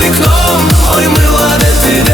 вікном, ой, мила, де ти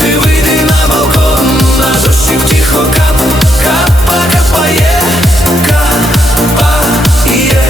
ти вийди на балкон, на дощик тихо кап, капа, капає, капає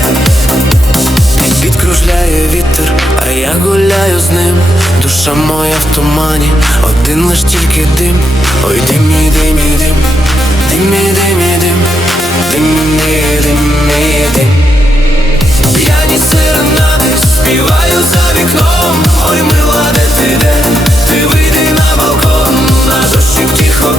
Підкружляє вітер, а я гуляю з ним, душа моя в тумані, один лиш тільки дим, ой дим, мій дим.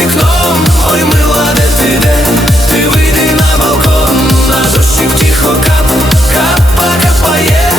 вікном, ой, мила, де ти ти? Вийди на балкон, на дощик тихо кап, капа, капає,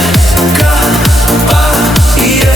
капає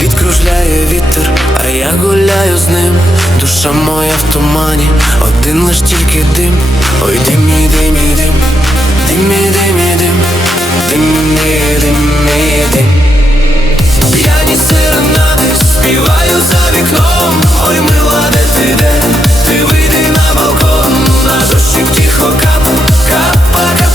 Підкружляє вітер, а я гуляю з ним, душа моя в тумані, один лиш тільки дим, ой, дим, мій дим, дим.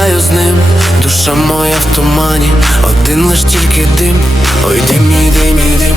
гуляю з ним, душа моя в тумані, один лиш тільки дим, ой дим, мій дим, мій дим,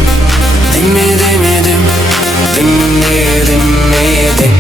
дим, мій дим, мій дим, дим, мій дим, мій дим.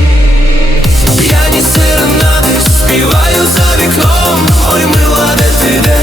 Я ні сиренади співаю за вікном, ой мила, де ти де,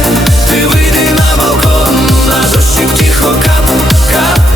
ти вийди на балкон, на дощик тихо кап, кап.